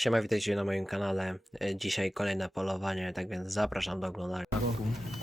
Siema, witajcie na moim kanale. E, Dzisiaj kolejne polowanie, tak więc zapraszam do oglądania.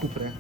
Kuprę.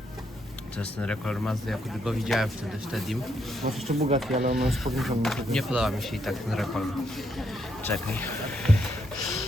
To jest ten rekord Mazdy, jak go widziałem wtedy w Tedim. Masz jeszcze Bugatti, ale on jest podniesiony. Nie podoba mi się i tak ten rekord. Czekaj.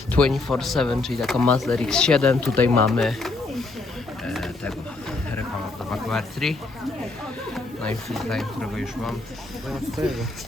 24-7, czyli taką Mazda RX-7. Tutaj mamy e, tego rekord do Bakuar 3. No i freestyle, którego już mam,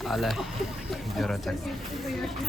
ale biorę tego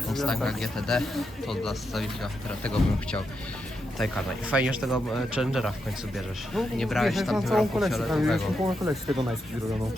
Mustanga GTD. To dla stawika, która tego bym chciał. Taycana. I fajnie, że tego e, Challengera w końcu bierzesz. Nie brałeś w tamtym roku fioletowego. Tego zrobioną.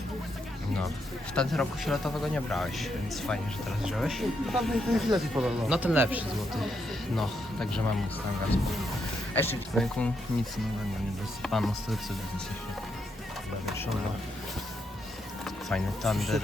No. W tamtym roku fioletowego nie brałeś, więc fajnie, że teraz wziąłeś. Tamten ten źle ci podobno. No ten lepszy złoty. No, także mam Mustanga. A jeszcze w ręku nic nowego, nie dosypano z tego co widzę się zawieszono. Fajny Thunder.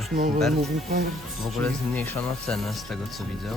W ogóle zmniejszono cenę z tego co widzę.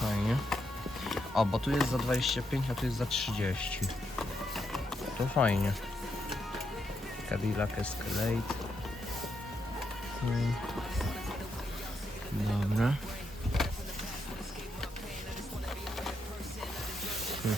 Fajnie. O, bo tu jest za 25, a tu jest za 30. To fajnie. Cadillac Escalade. Hmm. Dobra. No.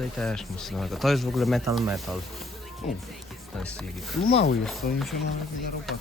Tutaj też nic nowego. To jest w ogóle metal metal. To jest jego No mały jest, to im się ma zarobać.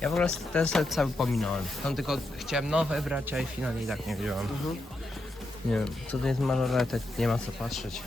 Ja po prostu ten set cały pominąłem. Tam tylko chciałem nowe brać, a i finalnie i tak nie wziąłem. Nie wiem, co to jest mażoretek, nie ma co patrzeć.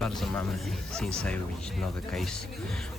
Bardzo mamy Sinsei widzieć nowy case.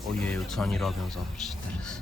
Ojeju, co oni robią, zobacz teraz.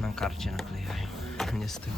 Na karcie naklejają, nie z tyłu.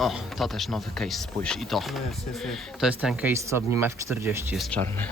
O, to też nowy case, spójrz i to. Jest, jest, jest. To jest ten case, co w nim F40 jest czarny.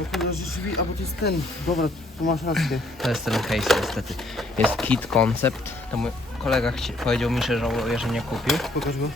O kurde, rzeczywiście, a bo to jest ten. Dobra, tu masz rację. To jest ten case niestety. Jest kit concept. To mój kolega chci- powiedział mi, że żałuje, że nie kupił. Pokaż go.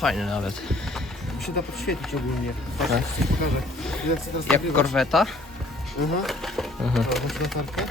Fajny nawet. Się da podświetlić ogólnie. Tak. ci pokażę. Chcę teraz Jak nagrywać. korweta. Mhm. Mhm. Dobra, masz latarkę?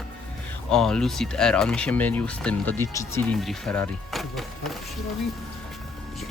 O, Lucid Air, on mi się mylił z tym, do Dici Cylindri Ferrari. Chyba tak się robi?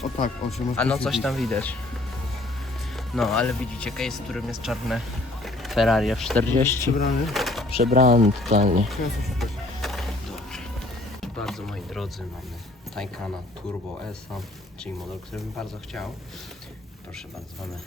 O tak, on się A no coś tam widać. No, ale widzicie case, w którym jest czarne Ferrari F40. Przebrany. Przebrany totalnie. Chciałem coś szukać. Bardzo moi drodzy, mamy Taycana Turbo S, czyli model, który bym bardzo chciał. Proszę bardzo, mamy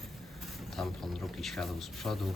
tampon drugi świateł z przodu,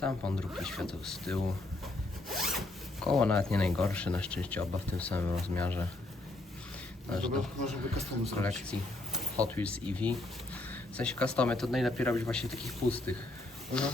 tampon drugi świateł z tyłu. Koło nawet nie najgorsze, na szczęście oba w tym samym rozmiarze. Należy do by zrobić. kolekcji Hot Wheels EV. W sensie customy to najlepiej robić właśnie takich pustych Mhm.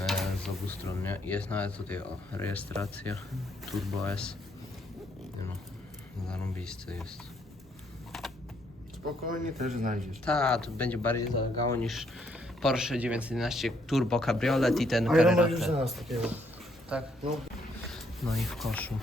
e, z obu stron, nie? Jest nawet tutaj o, rejestracja Turbo S. Nie No, zarąbiste jest. Spokojnie też znajdziesz. Ta, to będzie bardziej zalegało niż Porsche 911 Turbo Cabriolet i ten A ja mam już T. znalazł takiego. Tak? No. No i w koszu.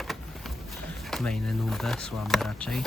Mainy nudę, słabe raczej.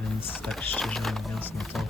Więc tak szczerze mówiąc, no to...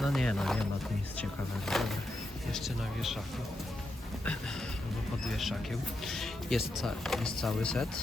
No nie, no nie ma tu nic ciekawego. Dobra. Jeszcze na wieszaku. Albo pod wieszakiem. Jest, ca jest cały set.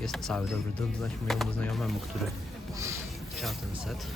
Jest cały, dobry, dodać mojemu znajomemu, który chciał ten set.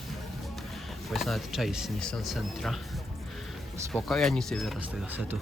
Bo jest nawet Chase Nissan Sentra. Spoko, ja nic nie biorę z tego setu.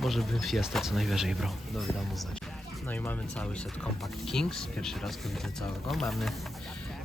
Może bym Fiesta co najwyżej brał. Do domu znać. No i mamy cały set Compact Kings. Pierwszy raz go widzę całego. Mamy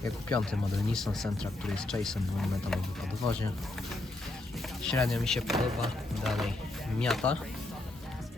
jako piąty model Nissan Sentra, który jest Chase'em w metalowym podwozie. Średnio mi się podoba. Dalej Miata.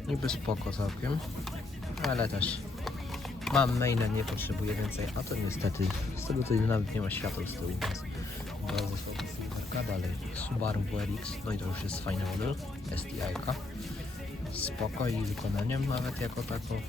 Niby spoko całkiem. Ale też mam maina, nie potrzebuję więcej. A to niestety z tego to nawet nie ma światła z tyłu, więc bardzo słaba silverka. Dalej Subaru WRX. No i to już jest fajny model. STI-ka spoko i wykonaniem nawet jako taką.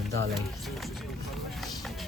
E, dalej.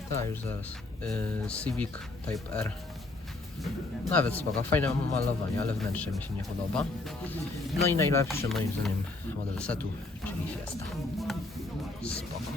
Tak, już zaraz. E, Civic Type R. Nawet spoko, fajne malowanie, ale wnętrze mi się nie podoba. No i najlepszy moim zdaniem model setu, czyli Fiesta. Spoko.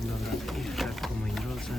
Dobra, i szybko moi drodzy.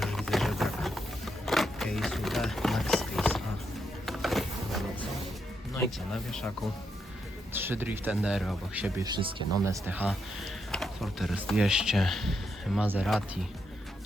Ja widzę, że brak case'u D, max case? No i co, na wieszaku trzy Drift Endery obok siebie, wszystkie non-STH, Fortress 200, Maserati,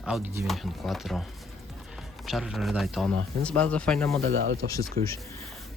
Audi 94, Charger Daytona, więc bardzo fajne modele, ale to wszystko już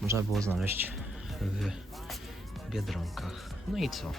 można było znaleźć w Biedronkach. No i co?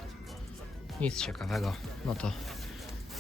Nic ciekawego. No to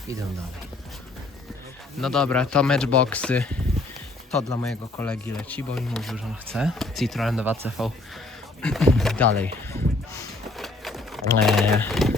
idę dalej. No dobra, to matchboxy. To dla mojego kolegi leci, bo mi mówił, że on chce. Citroen 2CV. dalej. Eee.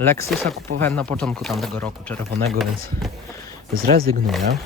Lexusa kupowałem na początku tamtego roku czerwonego, więc zrezygnuję.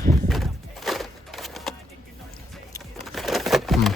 Hmm.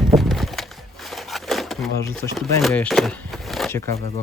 Może coś tu będzie jeszcze ciekawego.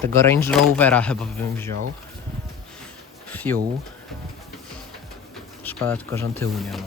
Tego Range Rovera chyba bym wziął. Fuel. Szkoda tylko, że tyłu nie ma.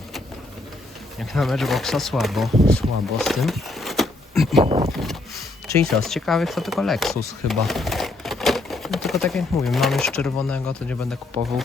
Jak na Matchboxa słabo, słabo z tym. Czyli co, z ciekawych to tylko Lexus chyba. No, tylko tak jak mówię, mam już czerwonego, to nie będę kupował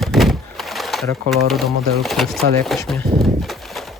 rekoloru do modelu, który wcale jakoś mnie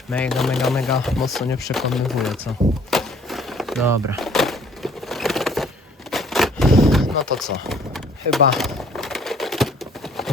mega, mega, mega mocno nie przekonywuje, co? Dobra. No to co? Chyba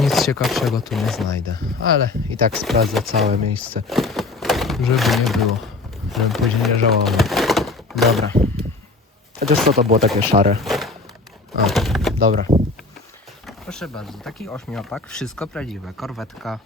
nic ciekawszego tu nie znajdę, ale i tak sprawdzę całe miejsce, żeby nie było, żebym później nie żałował. Dobra. Chociaż co to było takie szare? A, dobra. Proszę bardzo, taki ośmiopak, wszystko prawdziwe. Korwetka,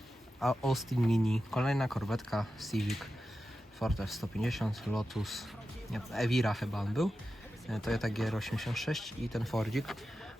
Austin Mini, kolejna korwetka Civic, Ford F-150, Lotus, nie, Evira chyba on był, e, Toyota GR86 i ten Fordzik.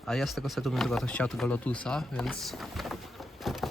A ja z tego setu bym tylko chciał tego Lotusa, więc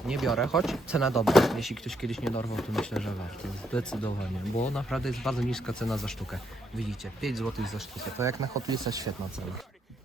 nie biorę, choć cena dobra. Jeśli ktoś kiedyś nie dorwał, to myślę, że warto. Zdecydowanie, bo naprawdę jest bardzo niska cena za sztukę. Widzicie, 5 zł za sztukę. To jak na Hot świetna cena.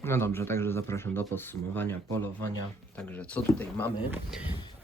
No dobrze, także zapraszam do podsumowania polowania. Także co tutaj mamy?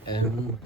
Em,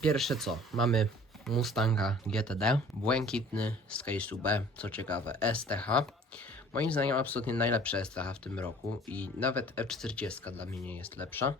Pierwsze co? Mamy Mustanga GTD, błękitny z case'u B, co ciekawe STH. Moim zdaniem absolutnie najlepsze STH w tym roku i nawet F40 dla mnie nie jest lepsza.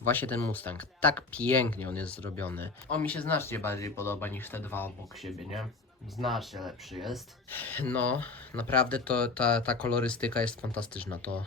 Właśnie ten Mustang, tak pięknie on jest zrobiony. On mi się znacznie bardziej podoba niż te dwa obok siebie, nie? Znacznie lepszy jest. No, naprawdę to ta, ta kolorystyka jest fantastyczna, to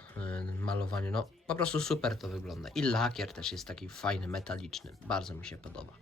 y, malowanie, no po prostu super to wygląda. I lakier też jest taki fajny, metaliczny, bardzo mi się podoba.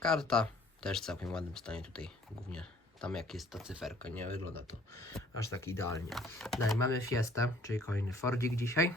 Karta też w całkiem ładnym stanie tutaj, głównie tam jak jest ta cyferka, nie wygląda to aż tak idealnie. Dalej mamy Fiestę, czyli kolejny Fordzik dzisiaj.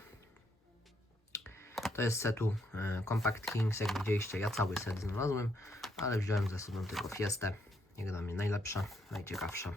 To jest setu e, Compact Kings, jak widzieliście, ja cały set znalazłem, ale wziąłem ze sobą tylko Fiestę, jak dla mnie najlepsza, najciekawsza.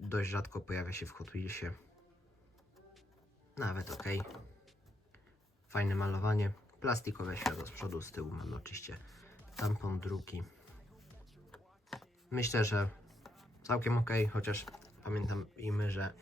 Dość rzadko pojawia się w Hot Wheelsie. Nawet ok. Fajne malowanie. Plastikowe światło z przodu, z tyłu mamy oczywiście tampon drugi. Myślę, że całkiem ok, chociaż pamiętajmy, że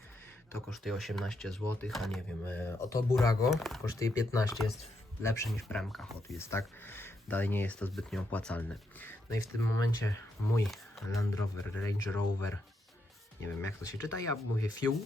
to kosztuje 18 zł, a nie wiem, e, oto Burago kosztuje 15, jest lepszy niż premka Hot Wheels, tak? Dalej nie jest to zbytnio opłacalne. No i w tym momencie mój Land Rover, Range Rover, nie wiem jak to się czyta, ja mówię Fuel.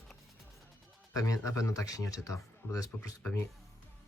Pewnie, na pewno tak się nie czyta, bo to jest po prostu pewnie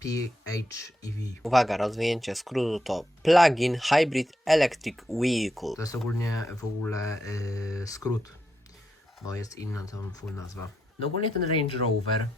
PHEV. Uwaga, rozwinięcie skrótu to Plug-in Hybrid Electric Vehicle. To jest ogólnie w ogóle yy, skrót, bo jest inna tam full nazwa. No ogólnie ten Range Rover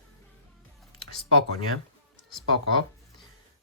spoko, nie? Spoko.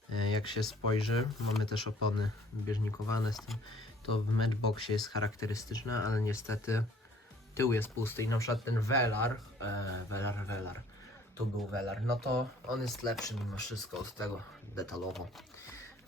Yy, jak się spojrzy, mamy też opony bieżnikowane z tym. To w Matchboxie jest charakterystyczne, ale niestety tył jest pusty i na przykład ten Velar, e, Velar, Velar, tu był Velar, no to on jest lepszy mimo wszystko od tego detalowo.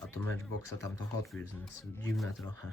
A to Matchboxa tam to Hot Wheels, więc dziwne trochę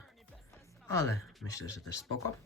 ale myślę, że też spoko.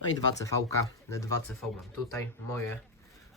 No i dwa CV-ka. Dwa CV mam tutaj, moje,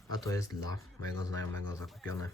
a to jest dla mojego znajomego zakupione.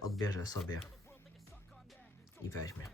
Odbierze sobie i weźmie.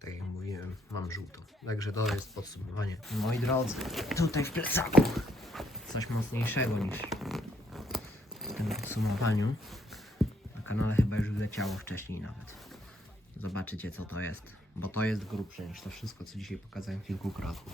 Tak jak mówiłem, mam żółto. Także to jest podsumowanie. Moi drodzy, tutaj w plecaku coś mocniejszego niż w tym podsumowaniu. Na kanale chyba już leciało wcześniej nawet. Zobaczycie co to jest, bo to jest grubsze niż to wszystko, co dzisiaj pokazałem kilkukrotnie.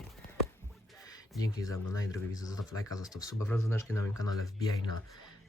Dzięki za oglądanie, drogi widzu, zostaw lajka, zostaw suba, wraz z na moim kanale, wbijaj na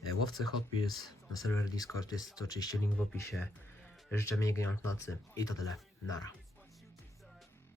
e, Łowcy Hot na serwer Discord, jest to oczywiście link w opisie. Życzę miłej nocy i to tyle, nara.